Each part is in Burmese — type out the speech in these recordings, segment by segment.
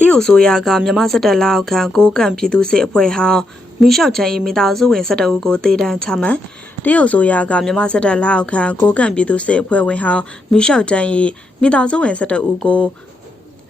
တရုတ်ဆိုရကမြမစက်တက်လက်အောက်ခံကိုကန့်ပြည်သူစစ်အဖွဲ့ဟောင်းမီရှော့ချန်၏မိသားစုဝင်17ဦးကိုတေတန်းချမှတ်တရုတ်ဆိုရကမြမစက်တက်လက်အောက်ခံကိုကန့်ပြည်သူစစ်အဖွဲ့ဝင်ဟောင်းမီရှော့ချန်၏မိသားစုဝင်17ဦးကို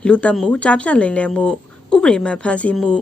လူသက်မှုကြားဖြတ်လိမ်လည်မှုဥပဒေမဲ့ဖမ်းဆီးမှု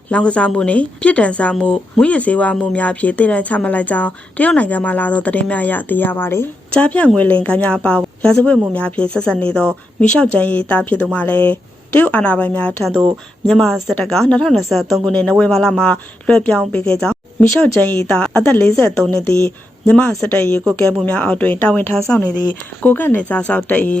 လောင်ကစားမှုနှင့်ပြစ်ဒဏ်စားမှုမူရစေဝါမှုများဖြင့်တည်တံ့ချမှတ်လိုက်ကြောင်းတရုတ်နိုင်ငံမှလာသောသတင်းများအရသိရပါသည်။ကြားဖြတ်ငွေလိမ်ကမ်းများပါရာဇဝတ်မှုများဖြင့်ဆက်ဆက်နေသောမီရှော့ချန်၏တားဖြစ်သူမှလည်းတ ရုတ်အာဏာပိုင်များထံသို့မြန်မာစစ်တပ်က2023ခုနှစ်နိုဝင်ဘာလမှာလွှဲပြောင်းပေးခဲ့ကြောင်းမီရှော့ချန်၏တာအသက်43နှစ်သည်မြန်မာစစ်တပ်၏ကိုကဲမှုများအောက်တွင်တာဝန်ထမ်းဆောင်နေသည့်ကိုကန့်နေစားဆောက်တပ်၏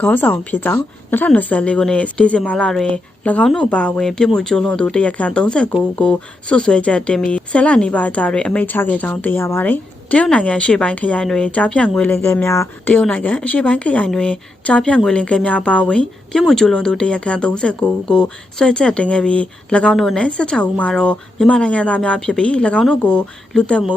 ခေါင်းဆောင်ဖြစ်ကြောင်း2024ခုနှစ်ဒီဇင်ဘာလတွင်၎င်းတို့ပါဝင်ပြစ်မှုကျူးလွန်သူတရက်ခန့်39ဦးကိုစွပ်စွဲချက်တင်ပြီးဆယ်လနေပါကြားတွင်အမိန့်ချခဲ့ကြောင်းသိရပါသည် တရုတ်နိုင်ငံအရှေ့ပိုင်းခရိုင်တွင်ကြားဖြတ်ငွေလင်ကဲများတရုတ်နိုင်ငံအရှေ့ပိုင်းခရိုင်တွင်ကြားဖြတ်ငွေလင်ကဲများပါဝင်ပြစ်မှုကျူးလွန်သူတရက်ခန့်39ဦးကိုဆွဲချက်တင်ခဲ့ပြီး၎င်းတို့နှင့်16ဦးမှာတော့မြန်မာနိုင်ငံသားများဖြစ်ပြီး၎င်းတို့ကိုလူသက်မှု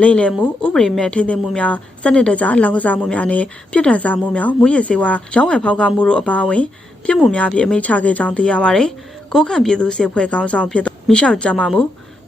လိမ်လည်မှုဥပဒေမဲ့ထိန်းသိမ်းမှုများစနစ်တကျလောင်ကစားမှုများနှင့်ပြည်ထန်စားမှုများမူရည်စေဝါရောင်းဝယ်ဖောက်ကားမှုတို့အပါအဝင်ပြစ်မှုများဖြင့်အမိန့်ချခဲ့ကြောင်းသိရပါသည်။ကိုခန့်ပြည်သူစစ်ဖွဲ့ကောင်းဆောင်ဖြစ်သောမိရှောက်ကြမှာမူ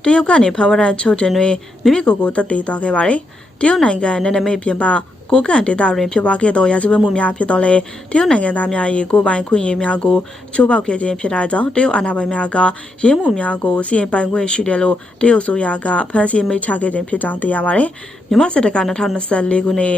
တရုတ်ကနေဖဝရန်ချုပ်တင်တွင်မိမိကိုယ်ကိုတက်သေးသွားခဲ့ပါတယ်။တရုတ်နိုင်ငံနယ်နိမိတ်ပြင်ပကိုကန့်ဒေသတွင်ဖြစ်ပွားခဲ့သောရာဇဝတ်မှုများဖြစ်တော့လဲတရုတ်နိုင်ငံသားများ၏ကိုယ်ပိုင်ခွင့်ရေးများကိုချိုးဖောက်ခဲ့ခြင်းဖြစ်တာကြောင့်တရုတ်အာဏာပိုင်များကရင်းမှုများကိုစီရင်ပိုင်ခွင့်ရှိတယ်လို့တရုတ်ဆိုရကဖမ်းဆီးမိတ်ချခဲ့ခြင်းဖြစ်ကြောင်းသိရပါတယ်။မြန်မာစစ်တပ်က2024ခုနှစ်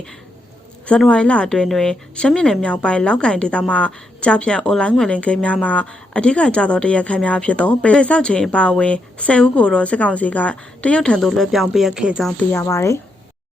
ဇန်နဝါရီလအတွင်းတွင်ရှမ်းပြည်နယ်မြောက်ပိုင်းလောက်ကင်ဒေသမှကြားဖြတ်အွန်လိုင်းငွေလင်ကိန်းများမှာအဓိကကျသောတရားခံများဖြစ်သောပေဆောက်ချိန်အပါအဝင်၁၀ဦးကိုတော့စစ်ကောင်စီကတရုတ်ထံသို့လွှဲပြောင်းပေးအပ်ခဲ့ကြောင်းသိရပါတယ်။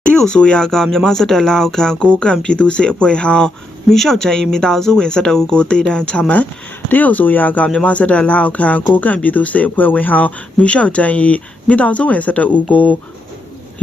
တရုတ်ဆိုရကမြမစက်တက်လက်အောက်ခံကိုကန့်ပြည်သူစစ်အဖွဲ့ဟောင်းမီရှော့ချန်၏မိသားစုဝင်17ဦးကိုတေတန်းချမှတ်တရုတ်ဆိုရကမြမစက်တက်လက်အောက်ခံကိုကန့်ပြည်သူစစ်အဖွဲ့ဝင်ဟောင်းမီရှော့ချန်၏မိသားစုဝင်17ဦးကို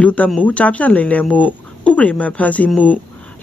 လူသက်မှုကြားဖြတ်လိမ်လည်မှုဥပဒေမဲ့ဖမ်းဆီးမှု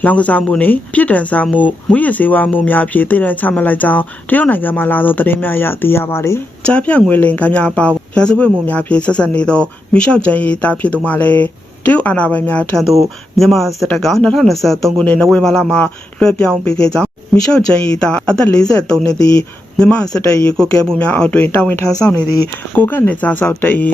လောင်ကစားမှုနှင့်ပြစ်ဒဏ်စားမှုမူရည်စေဝါမှုများဖြင့်တည်တံ့ချမှတ်လိုက်ကြောင်းတရုတ်နိုင်ငံမှလာသောသတင်းများအရသိရပါသည်။ကြားဖြတ်ငွေလိမ်ကမ်းများပါရာဇဝတ်မှုများဖြင့်ဆက်ဆက်နေသောမီရှော့ချန်၏တားဖြစ်သူမှလည်းတရုတ်အာဏာပိုင်များထံသို့မြန်မာစစ်တပ်က2023ခုနှစ်နိုဝင်ဘာလမှာလွှဲပြောင်းပေးခဲ့ကြောင်းမီရှော့ဂျန်ရီတာအသက်43နှစ်သည်မြန်မာစစ်တပ်၏ကိုကဲမှုများအောက်တွင်တာဝန်ထမ်းဆောင်နေသည့်ကိုကတ်နေစားဆောက်တပ်၏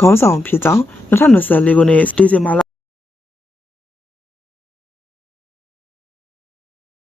ခေါင်းဆောင်ဖြစ်ကြောင်း2024ခုနှစ်ဒီဇင်ဘာလ